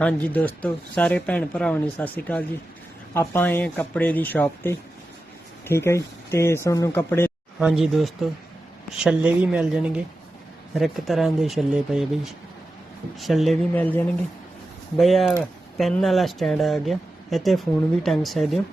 ਹਾਂਜੀ ਦੋਸਤੋ, ਸਾਰੇ ਭੈਣ ਭਰਾਵਾਂ ਨੂੰ ਸਤਿ ਸ਼੍ਰੀ ਅਕਾਲ ਜੀ। ਆਪਾਂ ਆਏ ਹਾਂ ਕੱਪੜੇ ਦੀ ਸ਼ਾਪ ਤੇ, ਠੀਕ ਹੈ ਜੀ? ਤੇ ਤੁਹਾਨੂੰ ਕੱਪੜੇ ਹਾਂਜੀ ਦੋਸਤੋ, ਛੱਲੇ ਵੀ ਮਿਲ ਜਾਣਗੇ। ਹਰ ਇੱਕ ਤਰ੍ਹਾਂ ਦੇ ਛੱਲੇ ਪਏ ਬਈ। ਛੱਲੇ ਵੀ ਮਿਲ ਜਾਣਗੇ। ਬਈ ਆ ਪੈਨ ਵਾਲਾ ਸਟੈਂਡ ਆ ਗਿਆ, ਇੱਥੇ ਫੋਨ ਵੀ ਟੰਗ ਸਕਦੇ ਹੋ।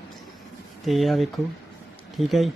ਤੇ ਆ ਵੇਖੋ, ਠੀਕ ਹੈ ਜੀ?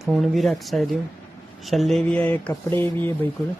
ਫੋਨ ਵੀ ਰੱਖ ਸਕਦੇ ਹੋ। ਛੱਲੇ ਵੀ ਆਏ ਕੱਪੜੇ ਵੀ ਹੈ ਬਈ ਕੋਲ।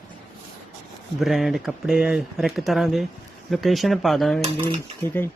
ਬ੍ਰਾਂਡ ਕੱਪੜੇ ਆ, ਹਰ ਇੱਕ ਤਰ੍ਹਾਂ ਦੇ। ਲੋਕੇਸ਼ਨ ਪਾ ਦਾਂਗੇ ਜੀ, ਠੀਕ ਹੈ ਜੀ।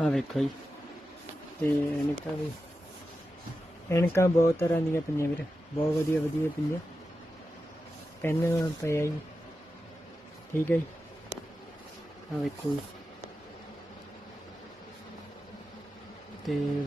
ਆ ਵੇਖੋ ਜੀ। ਤੇ ਐਨਕਾਂ ਵੀ। ਐਨਕਾਂ ਬਹੁਤ ਤਰ੍ਹਾਂ ਦੀਆਂ ਪਈਆਂ ਵੀਰ। ਬਹੁਤ ਵਧੀਆ ਵਧੀਆ ਪਈਆਂ। ਪੈਨ ਪਿਆ ਜੀ। ਠੀਕ ਹੈ ਜੀ। ਆ ਵੇਖੋ ਜੀ। ਤੇ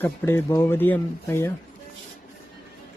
ਕੱਪੜੇ ਬਹੁਤ ਵਧੀਆ ਪਏ ਆ।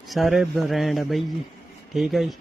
ਸਾਰੇ ਬ੍ਰਾਂਡ ਆ ਬਾਈ ਜੀ। ਠੀਕ ਹੈ ਜੀ।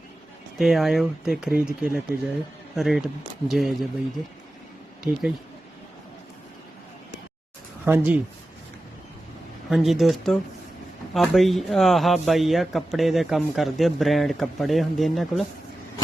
ਤੇ ਆਇਓ ਤੇ ਖਰੀਦ ਕੇ ਲੈ ਕੇ ਜਾਇਓ। ਰੇਟ ਜਾਇਜ਼ ਹੈ ਬਾਈ ਜੀ ਠੀਕ ਹੈ ਜੀ। ਹਾਂਜੀ। ਹਾਂਜੀ ਦੋਸਤੋ ਆ ਬਈ, ਆਹ ਬਾਈ ਆ, ਕੱਪੜੇ ਦੇ ਕੰਮ ਕਰਦੇ ਆ ਬ੍ਰਾਂਡ ਕੱਪੜੇ ਹੁੰਦੇ ਇਹਨਾਂ ਕੋਲ।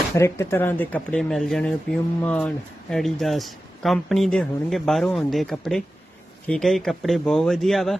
ਹਰ ਇੱਕ ਤਰ੍ਹਾਂ ਦੇ ਕੱਪੜੇ ਮਿਲ ਜਾਣੇ ਪਿਊਮਾ ਐਡੀਦਾਸ ਕੰਪਨੀ ਦੇ ਹੋਣਗੇ, ਬਾਹਰੋਂ ਆਉਂਦੇ ਕੱਪੜੇ। ਠੀਕ ਹੈ ਜੀ, ਕੱਪੜੇ ਬਹੁਤ ਵਧੀਆ ਵਾ।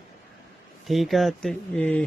ਠੀਕ ਆ ਤੇ ਇਹ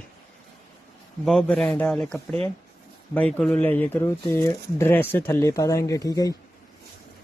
ਬਹੁਤ ਬ੍ਰਾਂਡ ਵਾਲੇ ਕੱਪੜੇ ਆ। ਬਾਈ ਕੋਲੋਂ ਲੈ ਜੇ ਕਰੋ ਤੇ ਡਰੈਸ ਥੱਲੇ ਪਾ ਦਾਂਗੇ ਠੀਕ ਹੈ ਜੀ?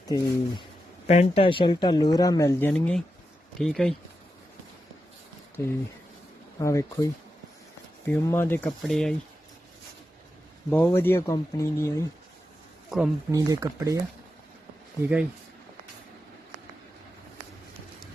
ਤੇ ਪੈਂਟਾਂ ਸ਼ਰਟਾਂ ਲੋਰਾ ਮਿਲ ਜਾਣਗੀਆਂ ਜੀ, ਠੀਕ ਹੈ ਜੀ? ਤੇ ਆ ਵੇਖੋ ਜੀ ਪਿਊਮਾ ਦੇ ਕੱਪੜੇ ਆ ਜੀ। ਬਹੁਤ ਵਧੀਆ ਕੰਪਨੀ ਦੀ ਆ ਜੀ ਕੰਪਨੀ ਦੇ ਕੱਪੜੇ ਆ ਠੀਕ ਹੈ ਜੀ?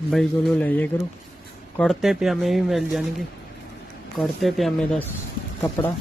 ਬਾਈ ਕੋਲੋਂ ਲੈ ਜਾ ਕਰੋ। ਕੁੜਤੇ ਪਜਾਮੇ ਵੀ ਮਿਲ ਜਾਣਗੇ। ਕੁੜਤੇ ਪਜਾਮੇ ਦਾ ਕੱਪੜਾ।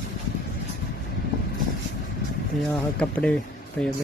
ਤੇ ਆਹ ਕੱਪੜੇ ਪਏ ਆ